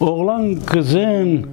Oğlan kızın,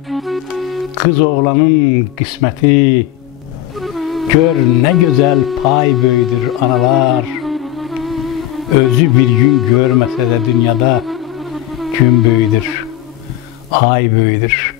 kız oğlanın kısmeti Gör ne güzel pay böyüdür analar. Özü bir gün görmese de dünyada gün böyüdür Ay böyüdür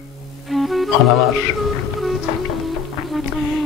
analar.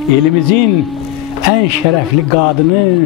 Elimizin en şerefli kadını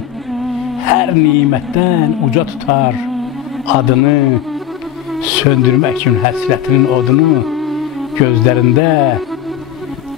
Her nimetten uca tutar adını söndürmek için həsrətinin odunu gözlərində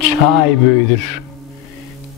çay böyüdür.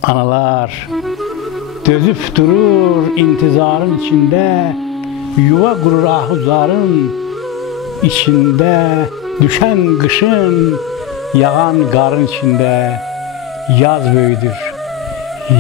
Analar dözüb durur intizarın içində, yuva qurur ahuzarın içində, düşən qışın, yağan qarın içində yaz böyüdür,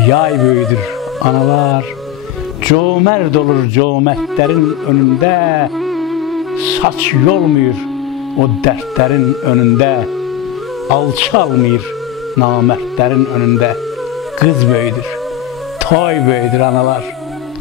yay böyüdür. Analar cömərd olur cömərtlərin önündə, saç yolmuyor o dertlerin önünde alçalmıyor namertlerin önünde? Kız böyüdür toy böyüdür analar.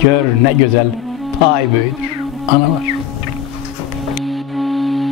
Gör ne güzel pay böyüdür analar.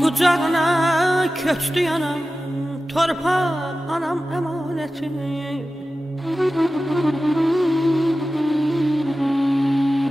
Kucağına köçtü yanam Torpaq anam emaneti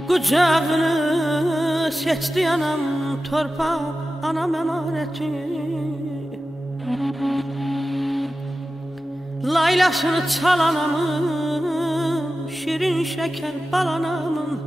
Kucağını seçti anam Torpaq anam emaneti Laylasını çal anamın Şirin şeker bal anamın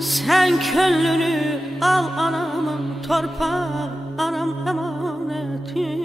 Sen könlünü al anamın Torpaq anam emaneti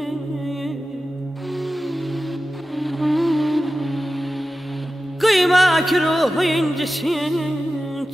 Kıyma ki ruhu incisin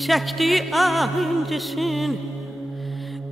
Çektiği ah incisin.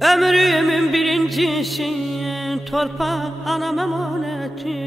Ömrümün birincisin Torpaq anam emaneti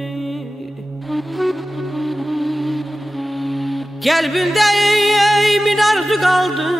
Qəlbimdə min arzu qaldı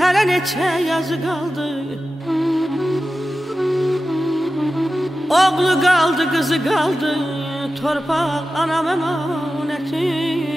Hələ neçə yazı qaldı Oğlu qaldı, qızı qaldı Torpaq anam əmanəti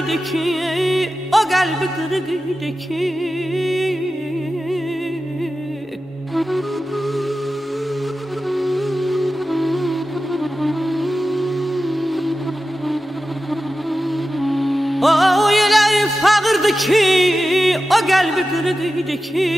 idi ki O qırıq idi ki. O elə fağırdı ki O qırıq idi ki.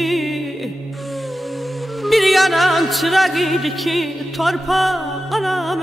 Bir yanan çıraq idi ki Torpaq anam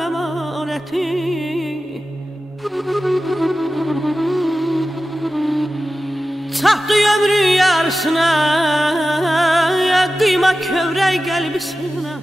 yarısına Qıyma kövrək qəlbisinə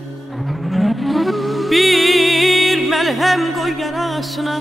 Bir məlhəm qoy yarasına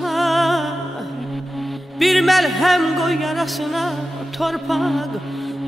Bir məlhəm qoy yarasına Torpaq,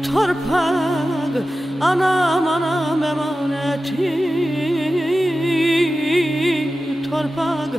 torpaq Anam, anam əmanəti Torpaq,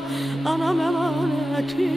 anam əmanəti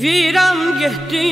Viran getdi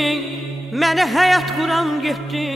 Mənə həyat quran getdi.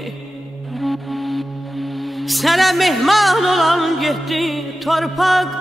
Sənə mehman olan getdi Torpaq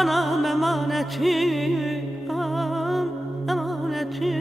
anam əmanəti Anam əmanəti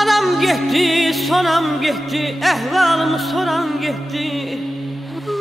Anam getdi, sonam getdi Əhvalımı soran getdi.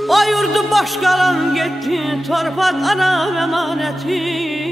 O yurdu boş qalan getdi Torpaq anam əmanəti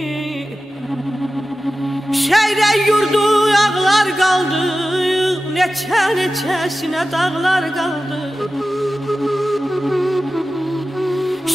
Yurdu ağlar kaldı neçə neçəsinə dağlar qaldı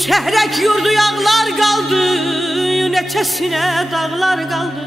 Şəhrək yurdu yağlar qaldı Neçəsinə dağlar qaldı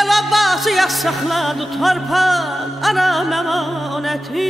El abbası yasaqladı torpaq Ana məmanəti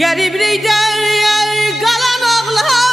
Qəriblikdən qalan ağlar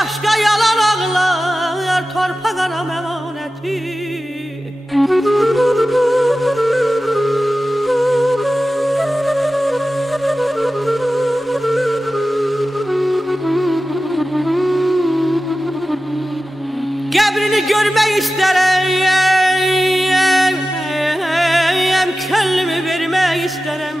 istərəm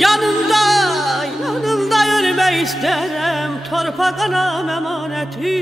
Yanında, yanında ölmək istərəm Torpaq anam əmanəti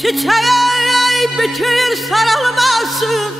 Çiçeğe bütün sarılmasın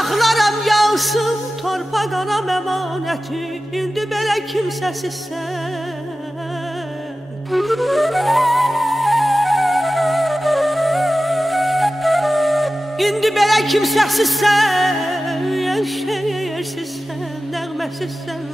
Buraxlaram yağsın torpaq anam əmanəti İndi belə kimsəsizsən İndi belə kimsəsizsən Yer şey yersizsən, nəğməsizsən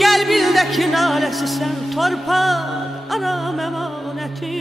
Gəl bil də ki naləsizsən Torpaq anam əmanəti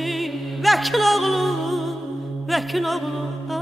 Vəkil oğlu, vəkil oğlu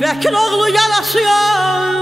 Vəkil oğlu yalası yol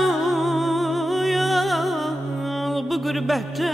Bu qürbətdə,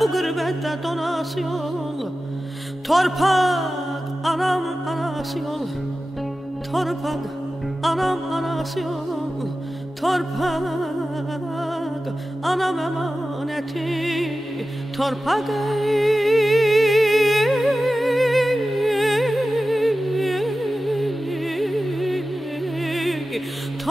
bu qürbətdə donası yol Torpaq anam anası yol Torpaq anam anası yol Torpaq anam əmanəti. Torpaq Torpaq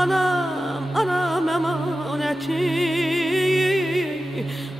anam anam əmanəti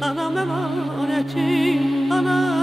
Anam əmanəti anam anam anam